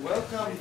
Welcome,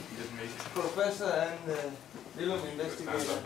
Professor and uh, investigator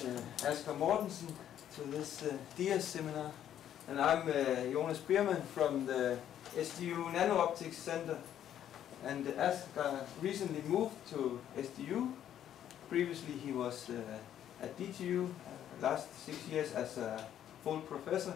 uh, Asger Mortensen to this uh, DIAS seminar. And I'm uh, Jonas Beermann from the SDU Nano-Optics Center. And Asger recently moved to SDU. Previously he was uh, at DTU uh, last six years as a full professor.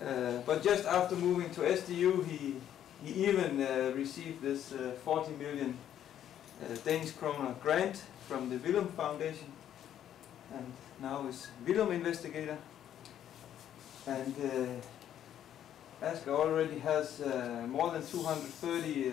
Uh, but just after moving to SDU he he even uh, received this uh, 40 million uh, Danish kroner grant from the Villum Foundation and now is Villum investigator. And uh, already has uh, more than 230 uh,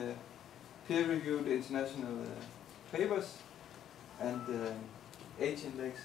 peer-reviewed international uh, papers and uh, H-index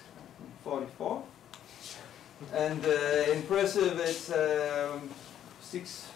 44. And impressive, it's um, six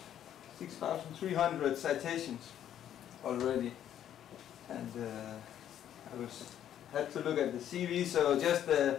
6,300 citations already. And uh, I was had to look at the CV, so just the,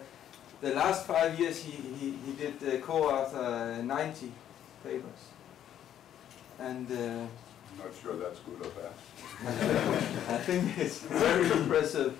the last five years he, he, he did uh, co-author 90 papers. And uh, I'm not sure that's good or bad. I think it's very impressive.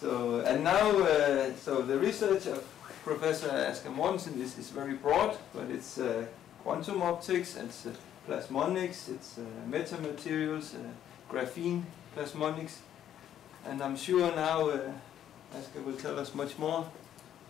So, and now, uh, so the research of Professor Asger Mortensen is, is very broad, but it's uh, quantum optics, and plasmonics, it's uh, metamaterials, uh, graphene plasmonics, and I'm sure now uh, will tell us much more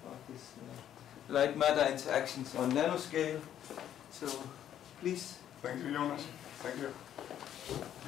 about this uh, light matter interactions on nanoscale. So please. Thank you, Jonas. Thank you.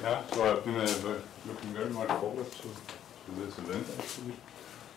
Yeah, so I've been uh, looking very much forward to, to this event actually.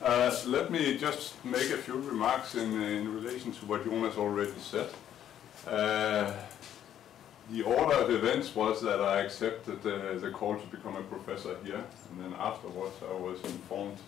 Uh, let me just make a few remarks in, in relation to what Jonas already said. Uh, the order of events was that I accepted uh, the call to become a professor here, and then afterwards I was informed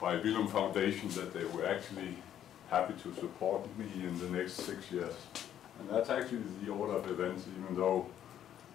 by Villum Foundation that they were actually happy to support me in the next six years. And that's actually the order of events, even though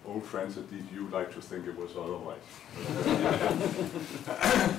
old friends at DTU like to think it was otherwise.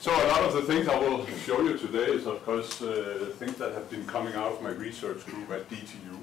so a lot of the things I will show you today is of course uh, things that have been coming out of my research group at DTU.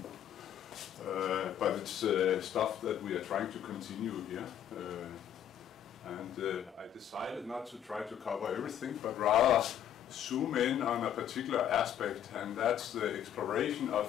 Uh, but it's uh, stuff that we are trying to continue here. Uh, and I decided not to try to cover everything, but rather zoom in on a particular aspect, and that's the exploration of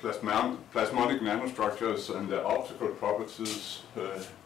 plasmonic nanostructures and their optical properties, uh,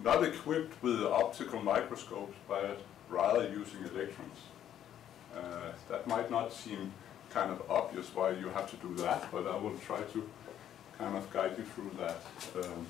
not equipped with optical microscopes, but rather using electrons. Uh, that might not seem kind of obvious why you have to do that, but I will try to kind of guide you through that. Um,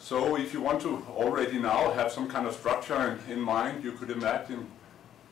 so if you want to already now have some kind of structure in, in, mind, you could imagine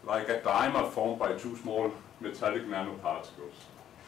like a dimer formed by two small metallic nanoparticles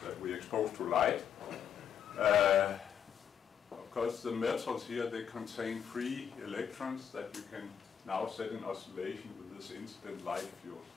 that we expose to light. Uh, of course, the metals here, they contain free electrons that you can now set in oscillation with this incident light field.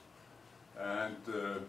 And uh,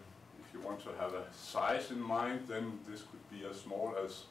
if you want to have a size in mind, then this could be as small as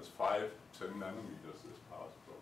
as 5, 10 nanometers, this particle.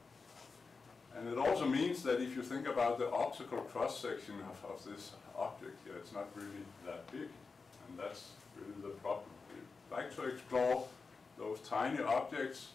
And it also means that if you think about the optical cross-section of, of this object here, it's not really that big. And that's really the problem. We like to explore those tiny objects.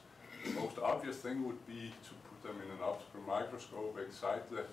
The most obvious thing would be to put them in an optical microscope, excite the,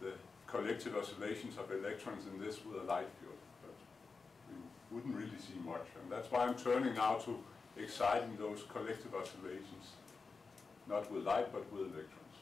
the collective oscillations of electrons in this with a light field. But we wouldn't really see much. And that's why I'm turning now to exciting those collective oscillations, not with light but with electrons.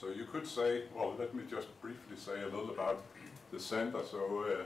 So you could say, well, let me just briefly say a little about the center. So uh,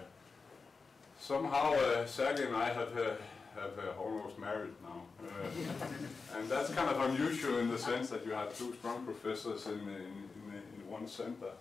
somehow uh, Sergey and I have, uh, have uh, almost married now. Uh, and that's kind of unusual in the sense that you have two strong professors in, in, in, in one center.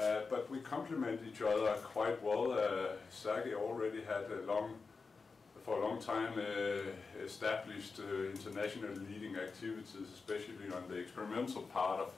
Uh, but we complement each other quite well. Uh, Sergey already had a long for a long time uh, established uh, international leading activities, especially on the experimental part of,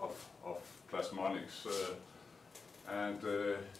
of, of plasmonics. Uh, and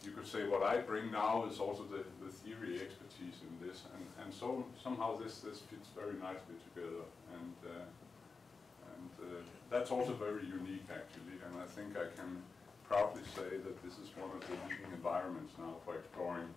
you could say what I bring now is also the, the theory expertise in this. And, and so somehow this, this fits very nicely together. And, and uh, that's also very unique actually. And I think I can proudly say that this is one of the leading environments now for exploring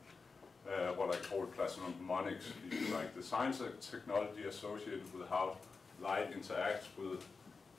uh, what I call plasmonics, like the science and technology associated with how light interacts with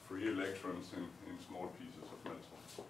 free electrons in, in small pieces of metal.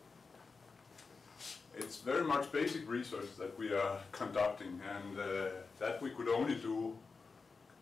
It's very much basic research that we are conducting, and uh, that we could only do,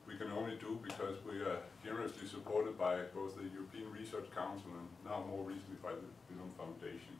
we can only do because we are generously supported by both the European Research Council and now more recently by the Villum Foundation.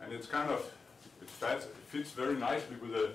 And it's kind of, it fits very nicely with the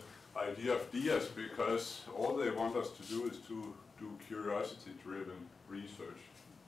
idea of DIAS because all they want us to do is to do curiosity-driven research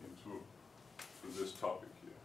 into to this topic here.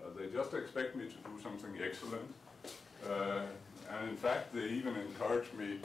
Uh, they just expect me to do something excellent, uh, and in fact, they even encourage me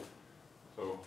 so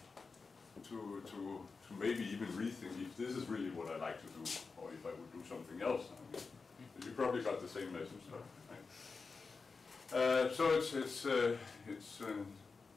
to to to maybe even rethink if this is really what I like to do, or if I would do something else. I mean, you probably got the same message, right? Uh, so it's it's uh, it's uh,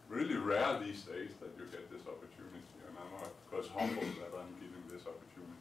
really rare these days that you get this opportunity, and I'm of course humbled that I'm given this opportunity.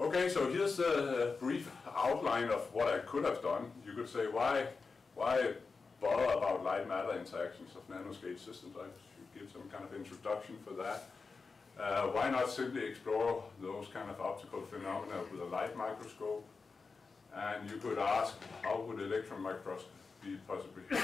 Okay, so here's a brief outline of what I could have done. You could say, why, why bother about light matter interactions of nanoscale systems? I should give some kind of introduction for that. Uh, why not simply explore those kind of optical phenomena with a light microscope? And you could ask, how would electron microscopy here?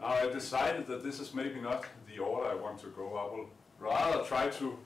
Now I decided that this is maybe not the order I want to go. I will rather try to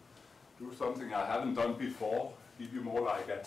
do something I haven't done before, give you more like a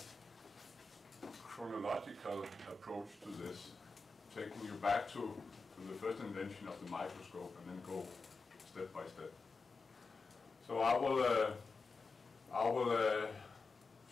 chronological approach to this, taking you back to, to the first invention of the microscope and then go step by step. So I will, uh, I will uh,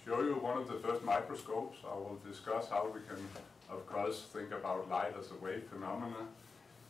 show you one of the first microscopes. I will discuss how we can, of course, think about light as a wave phenomena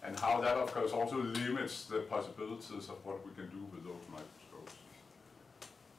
and how that, of course, also limits the possibilities of what we can do with those microscopes.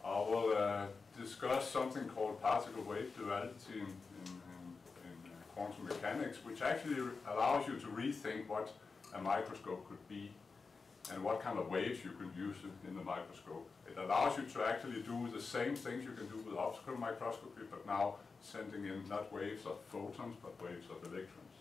I will uh, discuss something called particle wave duality in, in, in, in uh, quantum mechanics, which actually allows you to rethink what a microscope could be and what kind of waves you can use in the microscope. It allows you to actually do the same things you can do with optical microscopy, but now sending in not waves of photons, but waves of electrons.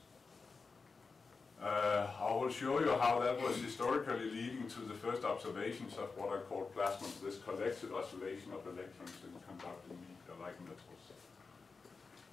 Uh, I will show you how that was historically leading to the first observations of what I call plasmons, this collective oscillation of electrons in conducting media-like metals.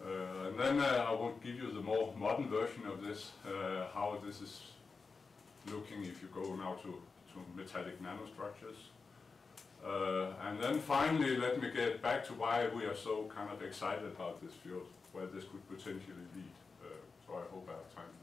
Uh, and then uh, I will give you the more modern version of this, uh, how this is looking if you go now to, to metallic nanostructures. Uh, and then finally, let me get back to why we are so kind of excited about this field, where this could potentially lead. Uh, so I hope I have time.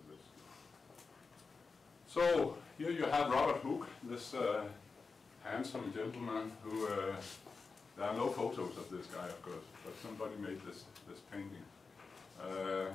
So here you have Robert Hooke, this uh, handsome gentleman who, uh, there are no photos of this guy of course, but somebody made this, this painting. Uh,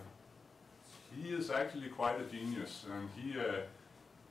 he is actually quite a genius and he, uh,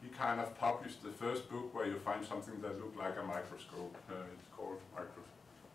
he kind of published the first book where you find something that looked like a microscope. Uh, it's called micro,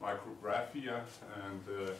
Micrographia and uh,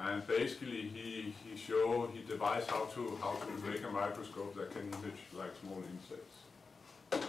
and basically, he, he showed, he devised how to, how to make a microscope that can image like small insects.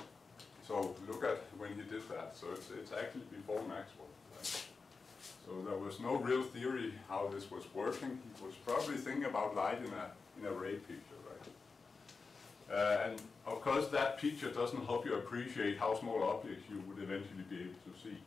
So look at when he did that. So it's, it's actually before Maxwell. Right? So there was no real theory how this was working. He was probably thinking about light in a, in a ray picture, right? Uh, and of course, that picture doesn't help you appreciate how small objects you would eventually be able to see.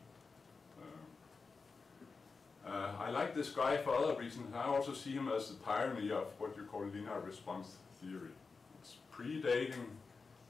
Uh, I like this guy for other reasons. I also see him as the pioneer of what you call linear response theory. It's predating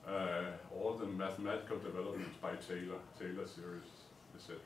uh, all the mathematical developments by Taylor, Taylor series, etc.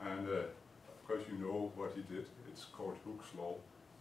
And uh, of course you know what he did. It's called Hooke's law.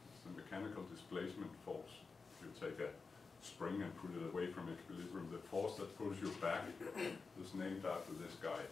It's the mechanical displacement force. If you take a spring and put it away from equilibrium, the force that pulls you back is named after this guy.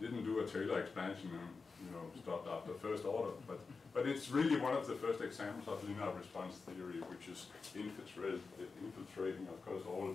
Didn't do a Taylor expansion and you know stopped after first order, but but it's really one of the first examples of linear response theory, which is infiltrating, of course, all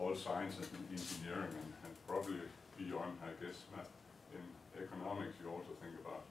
all science and engineering, and, and probably beyond, I guess. In economics, you also think about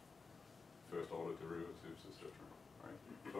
first order derivatives, etc. Right? So,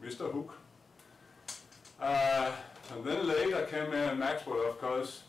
Mr. Hooke. Uh, and then later came uh, Maxwell, of course,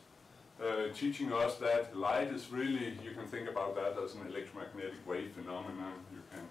uh, teaching us that light is really, you can think about that as an electromagnetic wave phenomenon. You can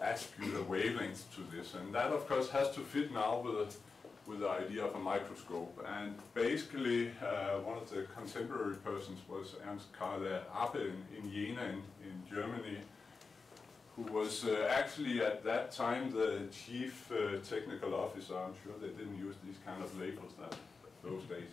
attribute a wavelength to this. And that, of course, has to fit now with, with the idea of a microscope. And basically, uh, one of the contemporary persons was Ernst Karl Abbe in, in Jena in, in Germany, who was uh, actually at that time the chief uh, technical officer. I'm sure they didn't use these kind of labels that those days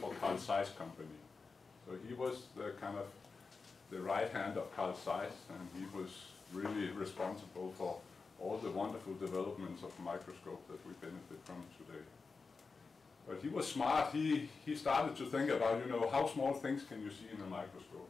for Carl Zeiss company. So he was the kind of the right hand of Carl Zeiss, and he was really responsible for all the wonderful developments of microscope that we benefit from today. But he was smart. He, he started to think about, you know, how small things can you see in a microscope?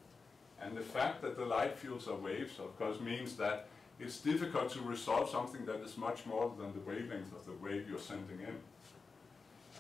And the fact that the light fields are waves, of course, means that it's difficult to resolve something that is much more than the wavelength of the wave you're sending in.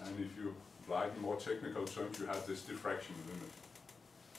And if you like more technical terms, you have this diffraction limit.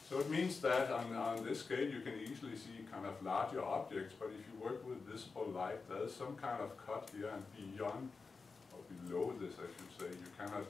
So it means that on, on this scale you can easily see kind of larger objects, but if you work with visible light, there is some kind of cut here and beyond, or below this I should say, you cannot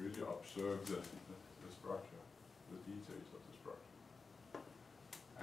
really observe the, the, structure, the details of the structure.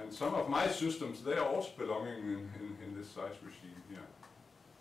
And some of my systems, they are also belonging in, in, in this size regime here.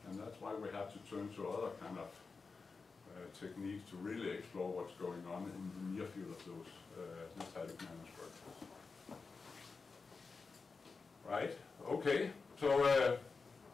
And that's why we have to turn to other kind of techniques to really explore what's going on in the near field of those uh, metallic nanostructures. Right, okay, so uh,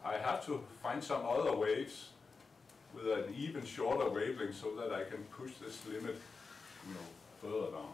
I have to find some other waves with an even shorter wavelength so that I can push this limit, you know, further down.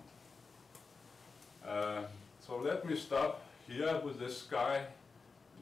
Uh, so let me stop here with this guy,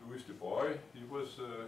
Louis de Broglie. He was uh,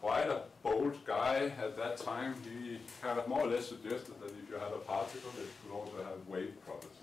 quite a bold guy at that time. He kind of more or less suggested that if you had a particle, it could also have wave properties.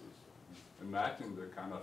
Imagine the kind of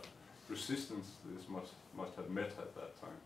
resistance this must, must have met at that time.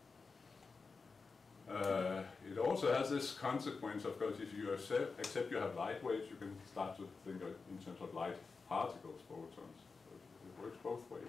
Uh, it also has this consequence, of course, if you accept, accept you have light waves, you can start to think in terms of light particles, photons. So it works both ways.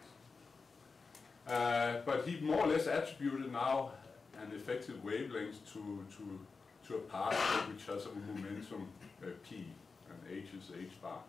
Uh, but he more or less attributed now an effective wavelength to, to, to a particle which has a momentum uh, p, and h is h bar.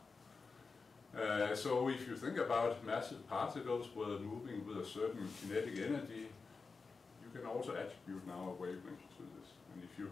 Uh, so if you think about massive particles were moving with a certain kinetic energy, you can also attribute now a wavelength to this. And if you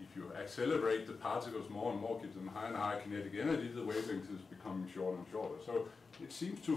if you accelerate the particles more and more, give them higher and higher kinetic energy, the wavelength is becoming shorter and shorter. So it seems to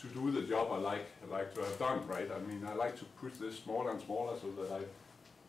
to do the job I like I like to have done, right? I mean, I like to push this smaller and smaller so that I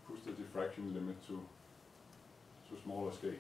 push the diffraction limit to to smaller scales.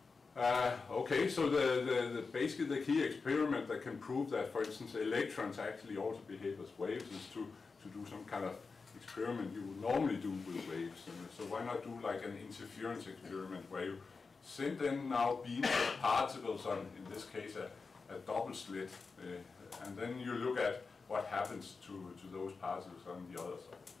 Uh, okay, so the, the, the, basically the key experiment that can prove that, for instance, electrons actually also behave as waves is to, to do some kind of experiment you would normally do with waves. And so why not do like an interference experiment where you send in now beams of particles on, in this case, a, a double slit, uh, and then you look at what happens to, to those particles on the other side.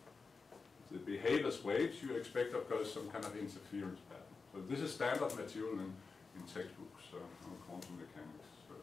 Behave as waves, you expect, of course, some kind of interference pattern. So this is standard material in, in textbooks uh, on quantum mechanics. Uh,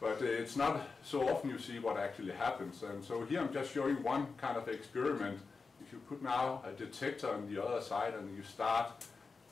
but uh, it's not so often you see what actually happens. And so here I'm just showing one kind of experiment. If you put now a detector on the other side and you start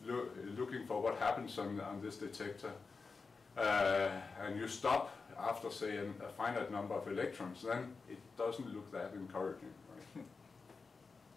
lo looking for what happens on, on this detector, uh, and you stop after, say, an, a finite number of electrons, then it doesn't look that encouraging.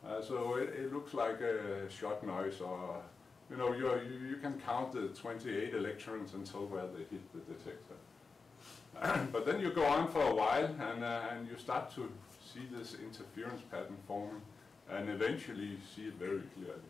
Uh, so it, it, looks like a shot noise or, you know, you, you, can count the 28 electrons until where they hit the detector. but then you go on for a while and, uh, and you start to see this interference pattern forming and eventually you see it very clearly.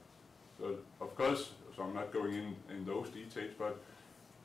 So of course, so I'm not going in, in those details, but,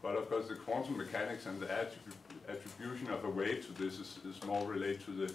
but of course the quantum mechanics and the attribu attribution of a wave to this is, is more related to the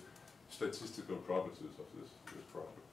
statistical properties of this, this problem.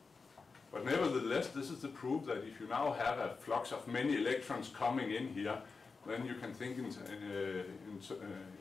But nevertheless, this is the proof that if you now have a flux of many electrons coming in here, then you can think in, uh, in, uh,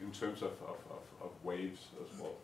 in terms of, of, of, of, waves as well.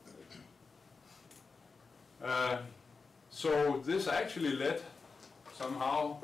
Uh, so this actually led somehow,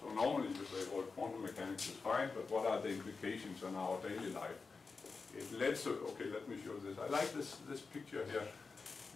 so normally you say, well, quantum mechanics is fine, but what are the implications on our daily life? It led to, okay, let me show this. I like this, this picture here.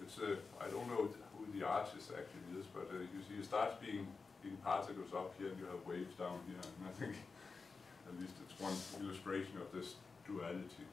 It's, uh, I don't know who the artist actually is, but uh, you see it starts being, being particles up here and you have waves down here, and I think at least it's one illustration of this duality.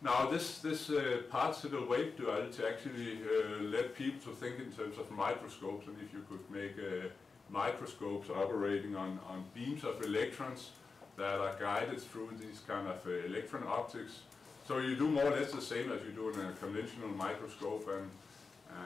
Now this, this uh, particle wave duality actually uh, led people to think in terms of microscopes and if you could make uh, microscopes operating on, on beams of electrons that are guided through these kind of uh, electron optics. So you do more or less the same as you do in a conventional microscope and,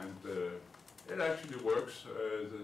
and uh, it actually works. Uh, the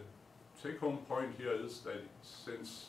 take-home point here is that since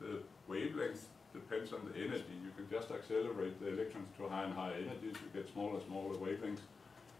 the wavelength depends on the energy, you can just accelerate the electrons to higher and higher energies, you get smaller and smaller wavelengths,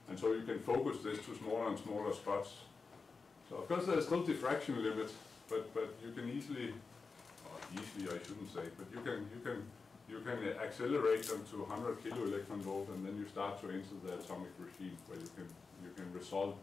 and so you can focus this to smaller and smaller spots. So of course there's still diffraction limit, but but you can easily, or easily I shouldn't say, but you can you can you can accelerate them to 100 kilo electron volt, and then you start to enter the atomic regime where you can you can resolve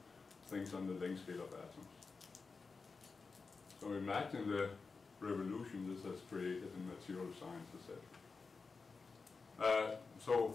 things on the length scale of atoms. So imagine the revolution this has created in material science, etc. Uh, so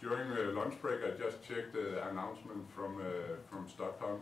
during the lunch break, I just checked the announcement from uh, from Stockholm.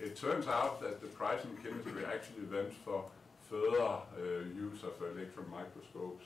It turns out that the prize in chemistry actually went for further uh, use of electron microscopes.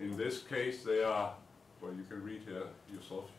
In this case, they are, well, you can read here yourself.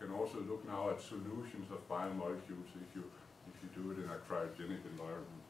Can also look now at solutions of biomolecules if you if you do it in a cryogenic environment.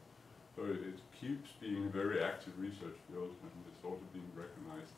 So it, it keeps being a very active research field, and it's also being recognized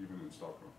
even in Stockholm.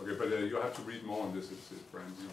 Okay, but uh, you have to read more on this, it's, it's brand new.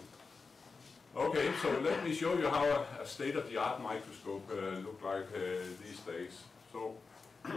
Okay, so let me show you how a, a state-of-the-art microscope uh, look like uh, these days. So,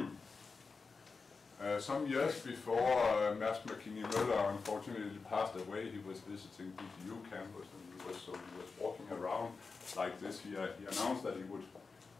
uh, some years before uh, Mærsk Mc-Kinney Møller unfortunately passed away, he was visiting DTU campus and he was, so he was walking around like this. He, uh, he announced that he would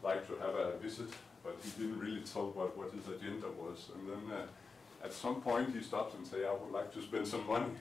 like to have a visit, but he didn't really tell what, what his agenda was. And then uh, at some point he stopped and said, I would like to spend some money.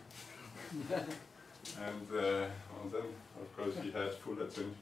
and, uh, and then, of course, he had full attention.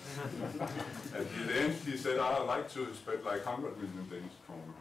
At the end, he said, I'd like to spend like 100 million Danish kroner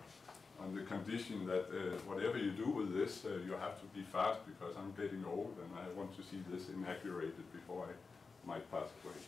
on the condition that uh, whatever you do with this, uh, you have to be fast because I'm getting old and I want to see this inaugurated before I might pass away.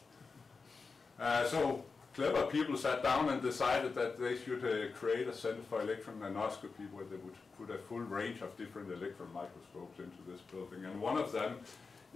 Uh, so clever people sat down and decided that they should uh, create a center for electron nanoscopy where they would put a full range of different electron microscopes into this building. And one of them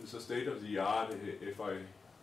is a state-of-the-art uh,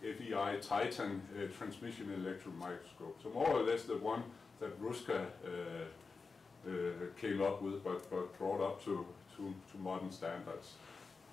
FEI Titan uh, transmission electron microscope. So more or less the one that Ruska uh, came up with, but, but brought up to, to, to modern standards.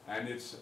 And it's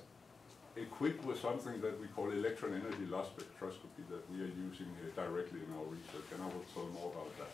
equipped with something that we call electron energy loss spectroscopy that we are using uh, directly in our research, and I will tell more about that.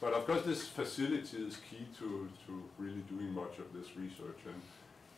But of course, this facility is key to, to really doing much of this research, and,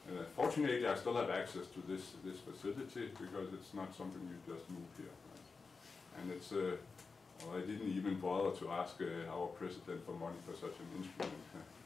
uh, fortunately, I still have access to this this facility because it's not something you just move here, right? and it's. Uh, well, I didn't even bother to ask uh, our president for money for such an instrument,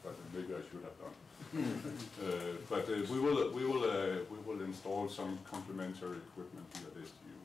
but maybe I should have done. Uh, But uh, we will, we will, uh, we will install some complementary equipment here at SDU.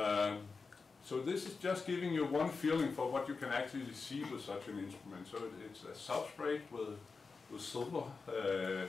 Um, So this is just giving you one feeling for what you can actually see with such an instrument. So it- it's a substrate with, with silver uh,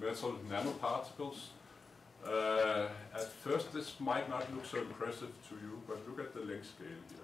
metal nanoparticles. Uh, At first, this might not look so impressive to you, but look at the length scale here.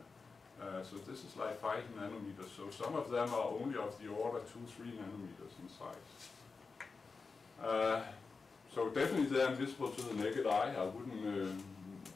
Uh, So this is like five nanometers, so some of them are only of the order two, three nanometers in size. Uh, So definitely they're invisible to the naked eye. I wouldn't uh,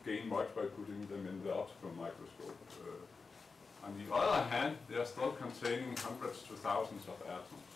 gain much by putting them in the optical microscope. Uh, On the other hand, they are still containing hundreds to thousands of atoms.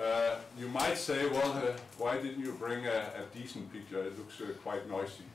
Uh, You might say, well, uh, why didn't you bring a a decent picture? It looks quite noisy.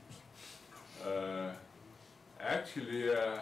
Uh, Actually, uh,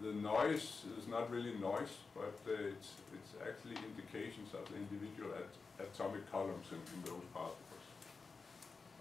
the noise is not really noise, but uh, it's, it's actually indications of the individual at, atomic columns in, in those particles.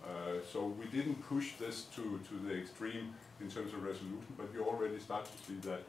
Uh, so we didn't push this to, to the extreme in terms of resolution, but you already start to see that,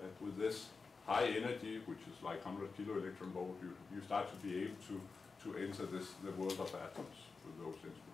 that with this high energy, which is like 100 kilo electron volt, you, you start to be able to, to enter this, the world of atoms with those instruments.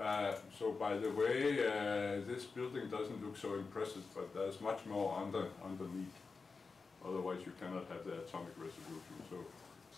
Uh, So by the way, uh, this building doesn't look so impressive, but there's much more under, underneath. Otherwise, you cannot have the atomic resolution. So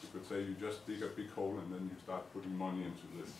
you could say you just dig a big hole and then you start putting money into this.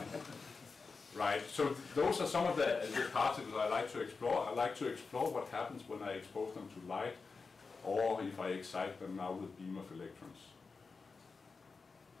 Right, so those are some of the, the particles I like to explore. I like to explore what happens when I expose them to light or if I excite them now with beam of electrons.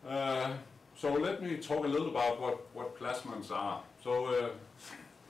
Uh, so let me talk a little about what, what plasmons are. So uh,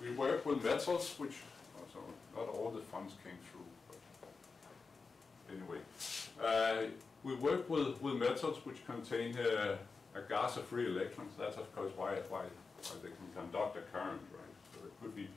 we work with metals, which also not all the funds came through, but anyway. Uh, we work with, with metals which contain uh, a gas of free electrons. That's of course why, why, why they can conduct a current, right? So it could be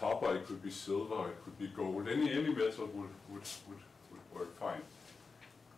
copper, it could be silver, it could be gold. Any, any metal would, would, would, would work fine.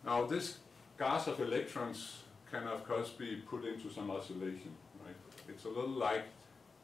Now this gas of electrons can of course be put into some oscillation, right? It's a little like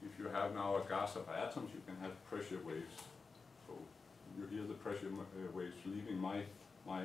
if you have now a gas of atoms, you can have pressure waves. So you hear the pressure uh, waves leaving my, my,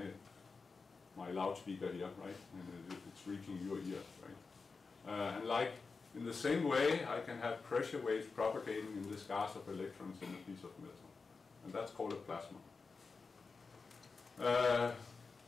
my loudspeaker here, right? And it's reaching your ear, right? Uh, and like in the same way, I can have pressure waves propagating in this gas of electrons in a piece of metal. And that's called a plasma. Uh,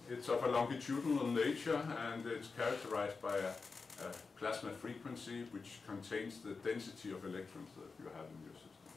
it's of a longitudinal nature and it's characterized by a, a, plasma frequency which contains the density of electrons that you have in your system.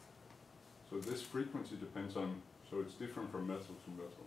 So this frequency depends on, so it's different from metal to metal.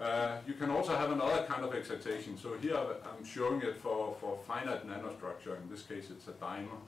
Uh, you can also have another kind of excitation. So here I'm showing it for, for finite nanostructure. In this case it's a dimer.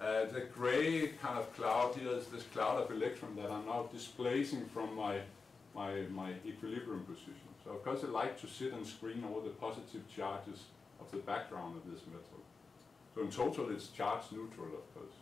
Uh, the gray kind of cloud here is this cloud of electrons that are now displacing from my, my, my equilibrium position. So of course I like to sit and screen all the positive charges of the background of this metal. So in total it's charge neutral of course.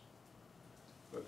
But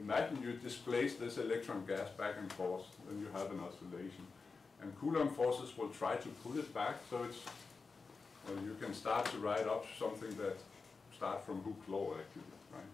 imagine you displace this electron gas back and forth, then you have an oscillation. And Coulomb forces will try to pull it back, so it's, well, you can start to write up something that start from Hooke's law actually, right?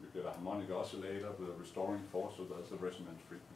You get a harmonic oscillator with a restoring force, so there's a resonance frequency.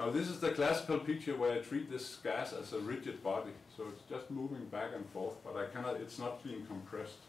Now this is the classical picture where I treat this gas as a rigid body, so it's just moving back and forth, but I cannot, it's not being compressed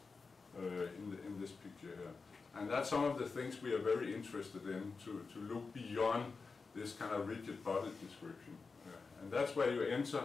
uh, in, the, in this picture here. And that's some of the things we are very interested in, to, to look beyond this kind of rigid body description. Uh, and that's where you enter,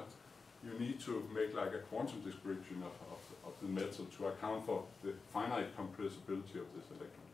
you need to make like a quantum description of, of, of the metal to account for the finite compressibility of this electron.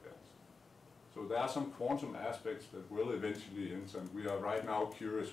So there are some quantum aspects that will eventually enter, and we are right now curious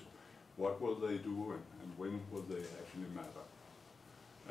what will they do and, and when will they actually matter.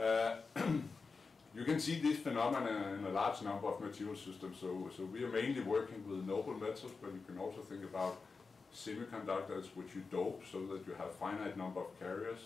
Uh, you can see this phenomena in a large number of material systems, so, so we are mainly working with noble metals, but you can also think about semiconductors which you dope so that you have finite number of carriers.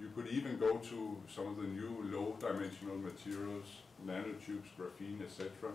You could even go to some of the new low dimensional materials, nanotubes, graphene, etc.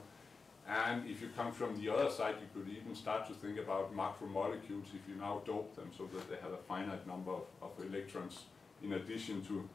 And if you come from the other side, you could even start to think about macromolecules if you now dope them so that they have a finite number of, of electrons in addition to,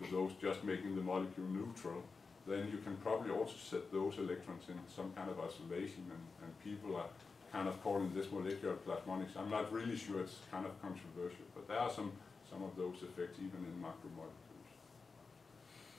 to those just making the molecule neutral. Then you can probably also set those electrons in some kind of oscillation and, and people are kind of calling this molecular plasmonics. I'm not really sure it's kind of controversial, but there are some, some of those effects even in macromolecules.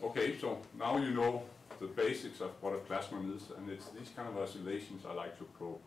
Okay, so now you know the basics of what a plasmon is, and it's these kind of oscillations I like to probe.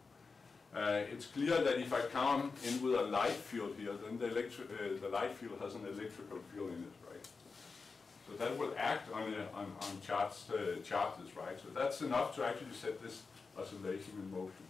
Uh, it's clear that if I come in with a light field here, then the, uh, the light field has an electrical field in it, right? So that will act on, a, on, on charts, uh, charges, right? So that's enough to actually set this oscillation in motion.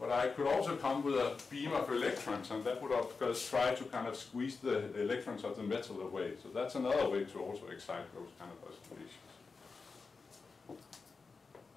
But I could also come with a beam of electrons, and that would of course try to kind of squeeze the electrons of the metal away. So that's another way to also excite those kind of oscillations.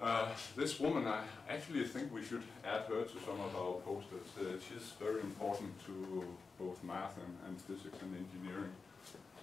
Uh, this woman, I actually think we should add her to some of our posters. Uh, she's very important to both math and, and physics and engineering.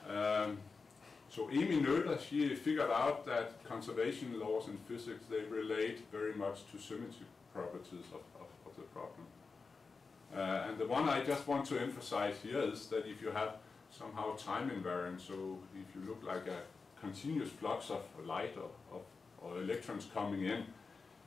Um, so Emmy Noether, she figured out that conservation laws in physics, they relate very much to symmetry properties of, problem. Uh, and the one I just want to emphasize here is that if you have somehow time invariant, so if you look like a continuous flux of light or, of or electrons coming in.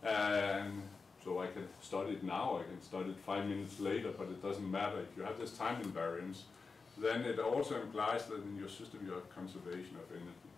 And so I can study it now, I can study it five minutes later, but it doesn't matter. If you have this time invariance, then it also implies that in your system you have conservation of energy.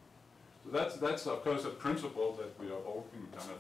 So that's, that's of course a principle that we are all kind of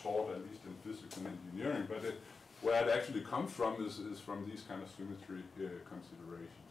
taught, at least in physics and engineering, but it, where it actually comes from is, is from these kind of symmetry uh, considerations.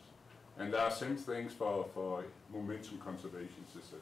And there are same things for, for momentum conservations, etc.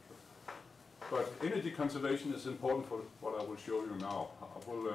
But energy conservation is important for what I will show you now. I will uh,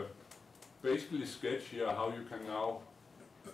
basically sketch here how you can now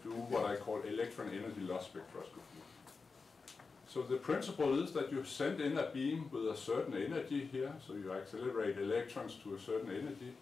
do what I call electron energy loss spectroscopy. So the principle is that you send in a beam with a certain energy here, so you accelerate electrons to a certain energy,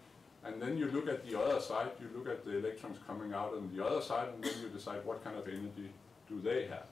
and then you look at the other side, you look at the electrons coming out on the other side, and then you decide what kind of energy do they have.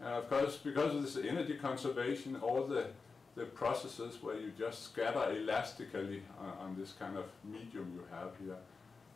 And of course, because of this energy conservation, all the the processes where you just scatter elastically uh, on this kind of medium you have here.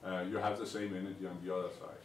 uh, you have the same energy on the other side.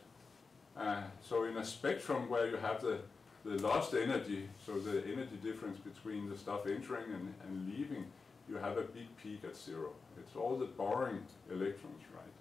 Uh, so in a spectrum where you have the, the lost energy, so the energy difference between the stuff entering and, and leaving, you have a big peak at zero. It's all the boring electrons, right,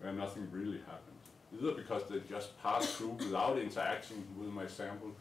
where nothing really happens. Either because they just passed through without interaction with my sample,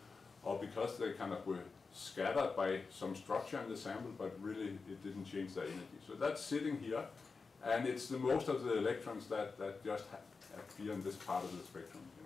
or because they kind of were scattered by some structure in the sample, but really it didn't change their energy. So that's sitting here, and it's the most of the electrons that, that just appear in this part of the spectrum here.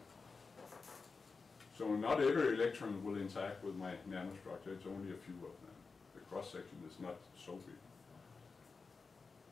So not every electron will interact with my nanostructure, it's only a few of them. The cross-section is not so big.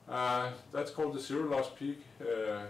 Uh, that's called the zero loss peak. Uh,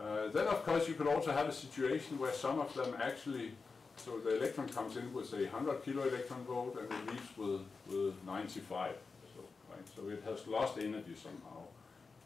uh, then of course you could also have a situation where some of them actually, so the electron comes in with a 100 kilo electron volt and it leaves with, with 95. So, right, so it has lost energy somehow.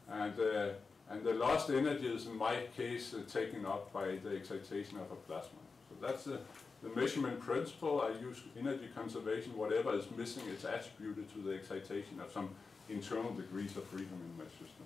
And, uh, and the lost energy is in my case uh, taken up by the excitation of a plasma. So that's the, the measurement principle. I use energy conservation. Whatever is missing is attributed to the excitation of some internal degrees of freedom in my system.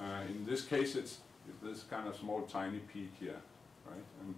Uh, in this case, it's this kind of small tiny peak here, right? And,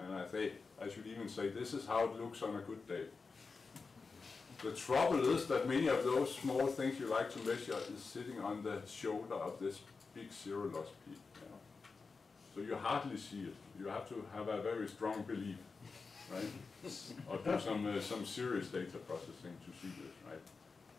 and I think I should even say this is how it looks on a good day. The trouble is that many of those small things you like to measure is sitting on the shoulder of this big zero loss peak. Know? So you hardly see it. You have to have a very strong belief, right? or do some, uh, some serious data processing to see this, right?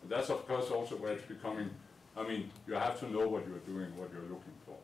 And that's of course also where it's becoming, I mean, you have to know what you're doing, what you're looking for.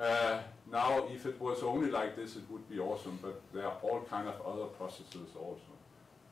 Uh, now, if it was only like this, it would be awesome, but there are all kind of other processes also.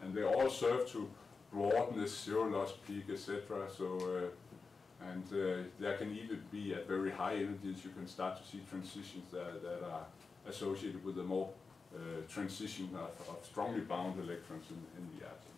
And they all serve to broaden the zero loss peak, etc. So, uh, and uh, there can even be at very high energies, you can start to see transitions that, that are associated with the more uh, transition of, of strongly bound electrons in, in the atoms.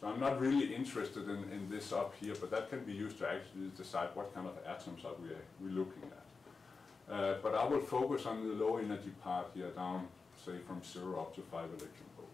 So I'm not really interested in, in this up here, but that can be used to actually decide what kind of atoms are we, we looking at. Uh, but I will focus on the low energy part here down, say from 0 up to 5 electron volts.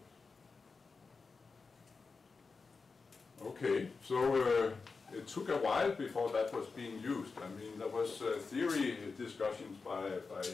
Okay, so uh, it took a while before that was being used. I mean, there was uh, theory discussions by, by,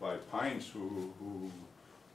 by Pines who, who,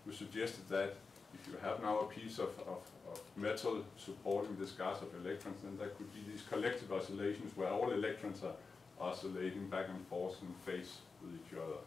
who suggested that if you have now a piece of, of, of metal supporting this gas of electrons, then there could be these collective oscillations where all electrons are oscillating back and forth in phase with each other.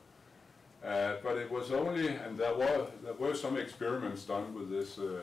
Uh, but it was only, and there were, there were some experiments done with this uh,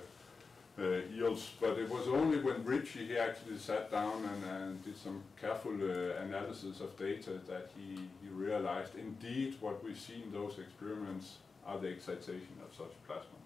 uh, EELS, but it was only when Ritchie he actually sat down and, and did some careful uh, analysis of data that he, he realized indeed what we see in those experiments are the excitation of such plasmas.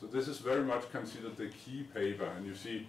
So this is very much considered the key paper, and you see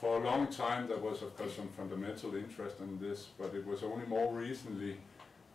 for a long time there was of course some fundamental interest in this, but it was only more recently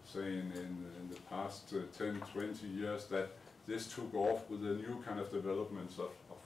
say in, in, in the past uh, 10, 20 years that this took off with the new kind of developments of, of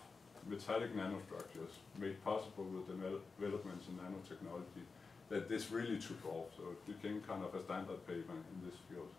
metallic nanostructures made possible with the developments in nanotechnology, that this really took off. So it became kind of a standard paper in this field.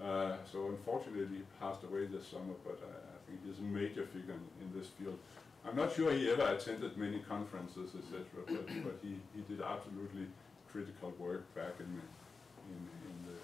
Uh, so unfortunately he passed away this summer, but I, I think he's a major figure in, in, this field. I'm not sure he ever attended many conferences, etc., but, but he, he did absolutely critical work back in, in, in the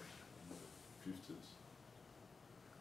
50s.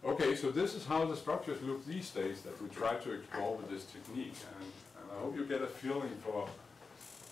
Okay, so this is how the structures look these days that we try to explore with this technique. And, and I hope you get a feeling for,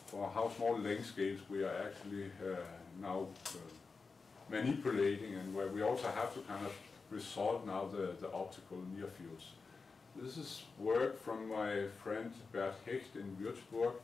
for how small length scales we are actually uh, now uh, manipulating and where we also have to kind of resolve now the, the optical near fields. This is work from my friend Bert Hecht in Würzburg,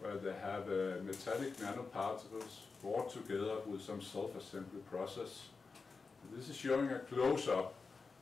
where they have uh, metallic nanoparticles brought together with some self-assembly process this is showing a close-up.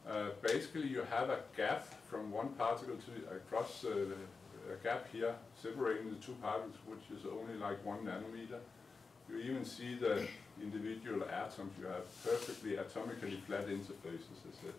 Uh, basically, you have a gap from one particle to across uh, a gap here, separating the two particles, which is only like one nanometer. You even see the individual atoms. You have perfectly atomically flat interfaces, etc.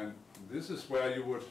And this is where you would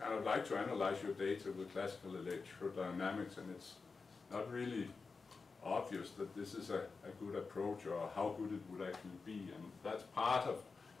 kind of like to analyze your data with classical electrodynamics, and it's not really obvious that this is a, a good approach or how good it would actually be. And that's part of,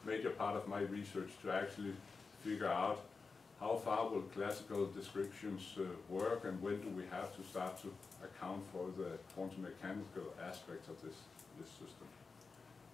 major part of my research to actually figure out how far will classical descriptions uh, work and when do we have to start to account for the quantum mechanical aspects of this, this system.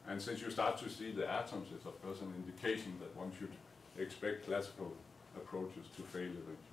And since you start to see the atoms, it's of course an indication that one should expect classical approaches to fail eventually.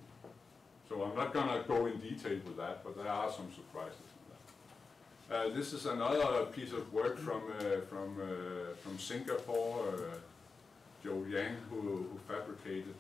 So I'm not gonna go in detail with that, but there are some surprises in that. Uh, this is another piece of work from, uh, from, uh, from Singapore, uh, Joel Yang, who, who fabricated,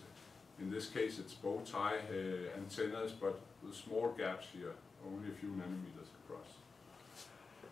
in this case it's bow tie uh, antennas, but with small gaps here, only a few nanometers across.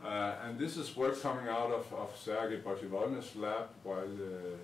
Uh, and this is work coming out of, of Sergey Bozhevolnyi's lab while, uh,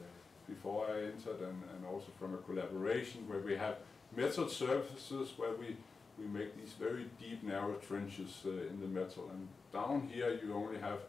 before I entered and, and also from a collaboration where we have metal surfaces where we, we make these very deep narrow trenches uh, in the metal and down here you only have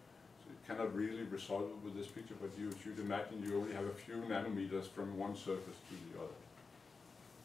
cannot really resolve it with this picture but you should imagine you only have a few nanometers from one surface to the other.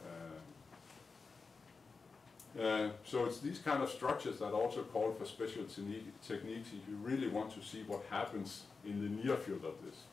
Um, uh, so it's these kind of structures that also call for special techniques if you really want to see what happens in the near field of this.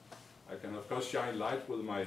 I can of course shine light with my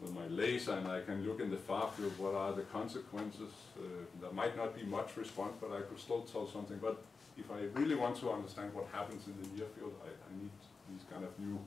with my laser and I can look in the far field what are the consequences. Uh, there might not be much response but I could still tell something but if I really want to understand what happens in the near field I, I need these kind of new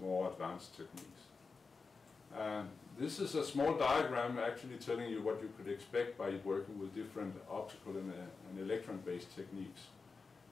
more advanced techniques. Um, this is a small diagram actually telling you what you could expect by working with different optical and, uh, and electron-based techniques.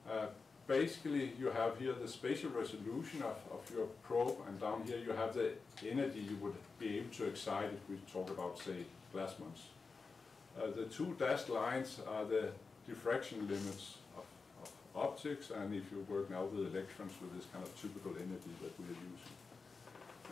Uh, basically, you have here the spatial resolution of, of your probe, and down here you have the energy you would be able to excite if we talk about, say, plasmons. Uh, the two dashed lines are the diffraction limits of, of optics, and if you work now with electrons with this kind of typical energy that we are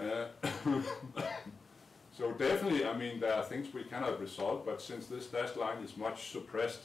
using. Uh, So definitely, I mean, there are things we cannot resolve, but since this dashed line is much suppressed,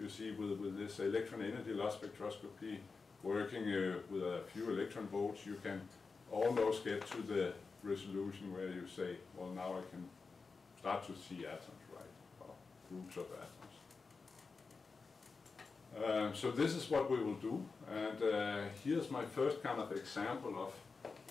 you see with, with this electron energy loss spectroscopy working uh, with a few electron volts, you can almost get to the resolution where you say, well, now I can start to see atoms, right, or groups of atoms. Um, so this is what we will do, and uh, here's my first kind of example of,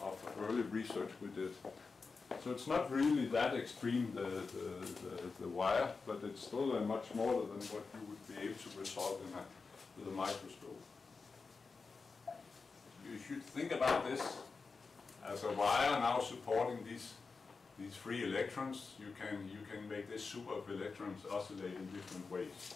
of early research we did. So it's not really that extreme, the, the, the, the wire, but it's still uh, much smaller than what you would be able to resolve in a, with a microscope. You should think about this as a wire now supporting these these free electrons. You can you can make this soup of electrons oscillate in different ways.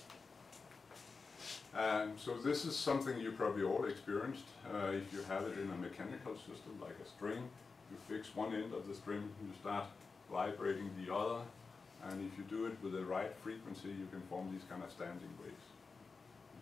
Um, so this is something you probably all experienced uh, if you have it in a mechanical system like a string you fix one end of the string, you start vibrating the other, and if you do it with the right frequency, you can form these kind of standing waves.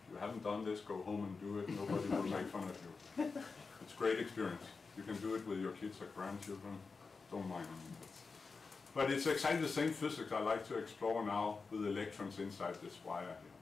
If you haven't done this, go home and do it, nobody will make fun of you. It's great experience. You can do it with your kids or grandchildren, don't mind them. But it's exactly the same physics I like to explore now with electrons inside this wire here.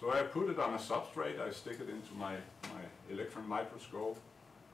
So I put it on a substrate, I stick it into my, my electron microscope,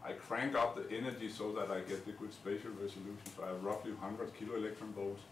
I crank up the energy so that I get the good spatial resolution, so I have roughly 100 kilo electron volts.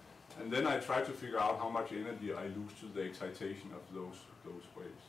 And then I try to figure out how much energy I lose to the excitation of those, those waves.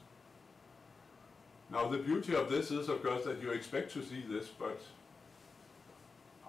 Now the beauty of this is of course that you expect to see this, but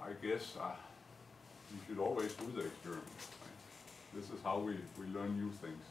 I guess uh, you should always do the experiment. Right? This is how we, we learn new things.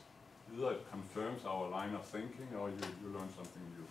Either it confirms our line of thinking or you, you learn something new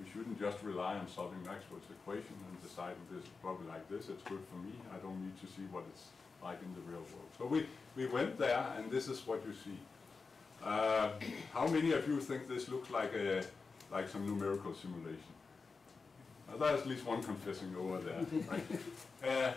we shouldn't just rely on solving Maxwell's equation and deciding this is probably like this, it's good for me, I don't need to see what it's like in the real world. So we, we went there and this is what you see. Uh, how many of you think this looks like a like some numerical simulation? Uh, there's at least one confessing over there. Right? Uh,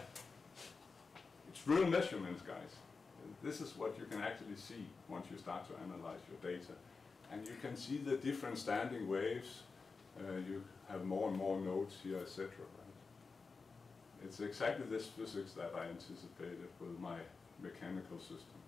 it's real measurements, guys. This is what you can actually see once you start to analyze your data. And you can see the different standing waves, you have more and more nodes here, etc. Right? It's exactly this physics that I anticipated with my mechanical system.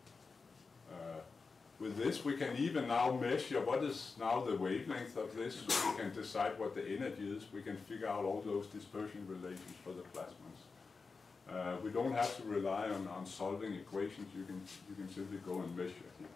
Uh, with this, we can even now measure what is now the wavelength of this. we can decide what the energy is. We can figure out all those dispersion relations for the plasmons. Uh, we don't have to rely on, on solving equations. You can, you can simply go and measure here.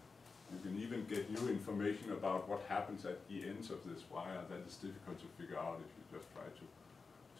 You can even get new information about what happens at the ends of this wire that is difficult to figure out if you just try to,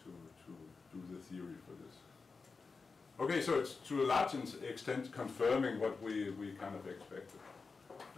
to, to do the theory for this. Okay, so it's to a large extent confirming what we, we kind of expected.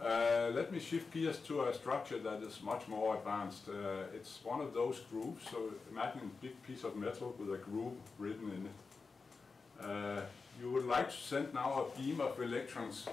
Uh, let me shift gears to a structure that is much more advanced. Uh, it's one of those grooves, so imagine a big piece of metal with a groove written in it. Uh, you would like to send now a beam of electrons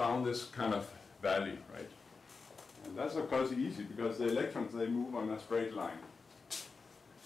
down this kind of valley, right? And that's of course easy because the electrons they move on a straight line.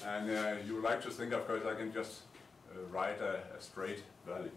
And uh, you like to think, of course, I can just uh, write a, a straight valley.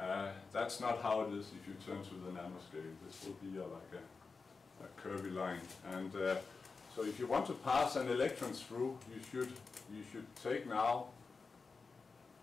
Uh, that's not how it is if you turn to the nanoscale. This will be a, like a, a curvy line. And uh, so if you want to pass an electron through, you should, you should take now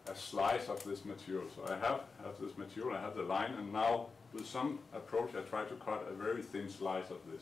a slice of this material. So I have, have this material, I have the line, and now with some approach I try to cut a very thin slice of this.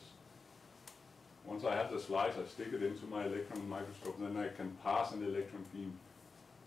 Once I have the slice, I stick it into my electron microscope, then I can pass an electron beam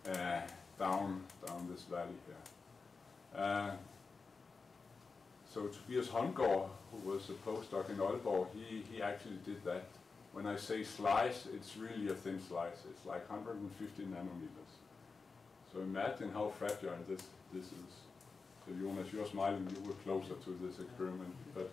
uh, down, down this valley here. Uh, so Tobias Holmgaard, who was a postdoc in Aalborg, he, he actually did that. When I say slice, it's really a thin slice. It's like 150 nanometers. So imagine how fragile this, this is. So Jonas, you're smiling, you were closer to this experiment, but,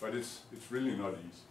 but it's, it's really not easy.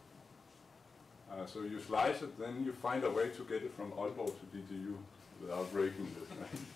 Uh, so you slice it, then you find a way to get it from Aalborg to DTU without breaking it.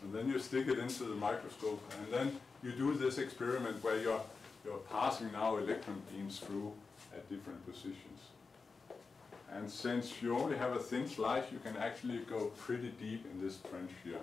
And then you stick it into the microscope, and then you do this experiment where you're, you're passing now electron beams through at different positions. And since you only have a thin slice, you can actually go pretty deep in this trench here.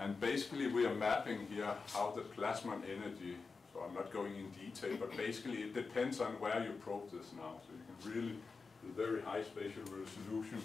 And basically we are mapping here how the plasma energy, so I'm not going in detail, but basically it depends on where you probe this now. So you can really, with very high spatial resolution,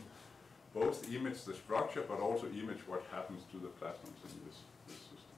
both image the structure, but also image what happens to the plasmons in this, this system.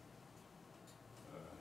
Uh,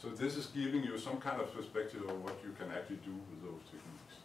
so this is giving you some kind of perspective of what you can actually do with those techniques.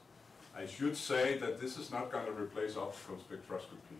I should say that this is not going to replace optical spectroscopy.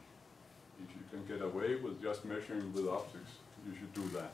If you can get away with just measuring with optics, you should do that.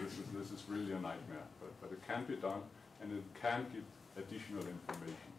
This is, this is really a nightmare, but, but it can be done and it can give additional information.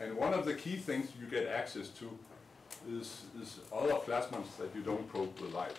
And one of the key things you get access to is, is other plasmons that you don't probe with light.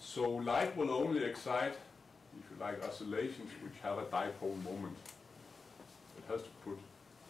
So light will only excite, if you like, oscillations which have a dipole moment. It has to put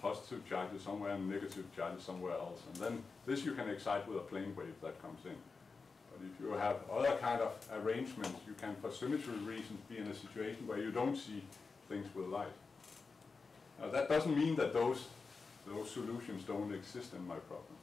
positive charges somewhere and negative charges somewhere else. And then this you can excite with a plane wave that comes in. But if you have other kind of arrangements, you can, for symmetry reasons, be in a situation where you don't see things with light. Now that doesn't mean that those, those solutions don't exist in my problem.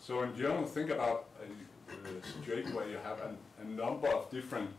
So in general, think about a, a situation where you have an, a number of different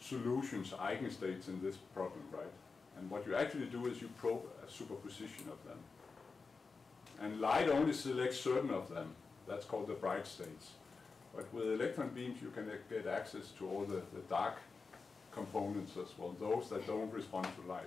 solutions, eigenstates in this problem, right? And what you actually do is you probe a superposition of them. And light only selects certain of them. That's called the bright states. But with electron beams, you can get access to all the, the dark components as well, those that don't respond to light.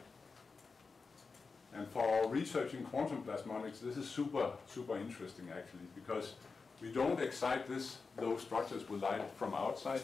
And for our research in quantum plasmonics, this is super, super interesting actually, because we don't excite this, those structures with light from outside,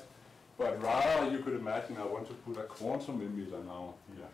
but rather you could imagine I want to put a quantum emitter now here.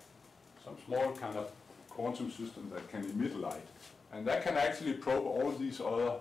Some small kind of quantum system that can emit light. And that can actually probe all these other,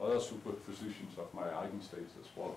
other superpositions of my eigenstates as well.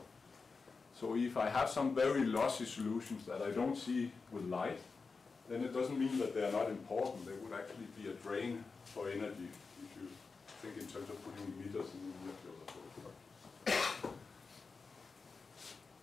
So if I have some very lossy solutions that I don't see with light, then it doesn't mean that they are not important. They would actually be a drain for energy if you think in terms of putting meters in the near field.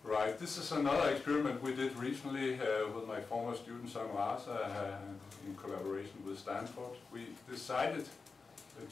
Right, this is another experiment we did recently uh, with my former student Søren Raza uh, in collaboration with Stanford. We decided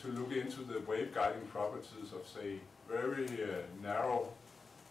to look into the wave guiding properties of, say, very uh, narrow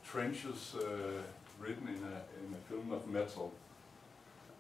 trenches uh, written in a, in a film of metal.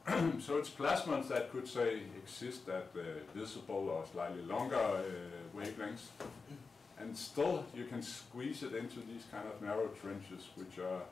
so it's plasmons that could say exist at uh, visible or slightly longer uh, wavelengths, and still you can squeeze it into these kind of narrow trenches, which are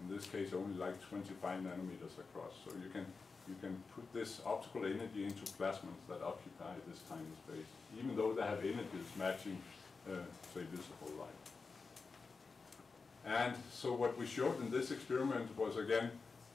in this case only like 25 nanometers across. So you can you can put this optical energy into plasmons that occupy this tiny space, even though they have energies matching, uh, say, visible light. And so what we showed in this experiment was again,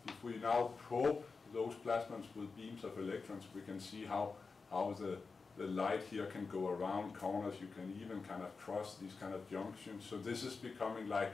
if we now probe those plasmons with beams of electrons, we can see how, how the, the light here can go around corners. You can even kind of cross these kind of junctions. So this is becoming like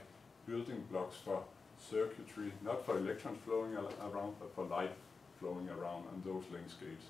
building blocks for, circuitry, not for electrons flowing around, but for light flowing around on those landscapes.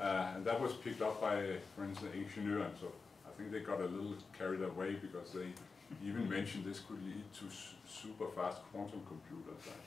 Uh, and that was picked up by, for instance, Ingeniøren, so I think they got a little carried away because they even mentioned this could lead to super fast quantum computers. I-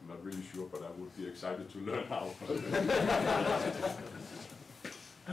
I'm not really sure, but I would be excited to learn how.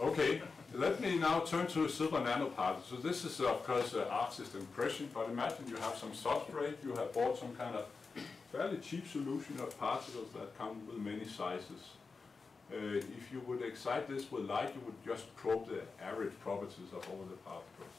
Okay, let me now turn to silver nanoparticles. So this is of course an artist impression, but imagine you have some substrate, you have bought some kind of fairly cheap solution of particles that come with many sizes. Uh, if you would excite this with light, you would just probe the average properties of all the particles.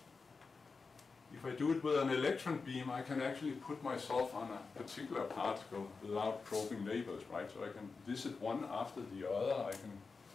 If I do it with an electron beam, I can actually put myself on a particular particle without probing neighbors, right? So I can visit one after the other, I can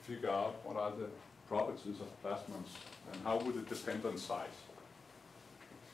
figure out what are the properties of plasmons and how would it depend on size.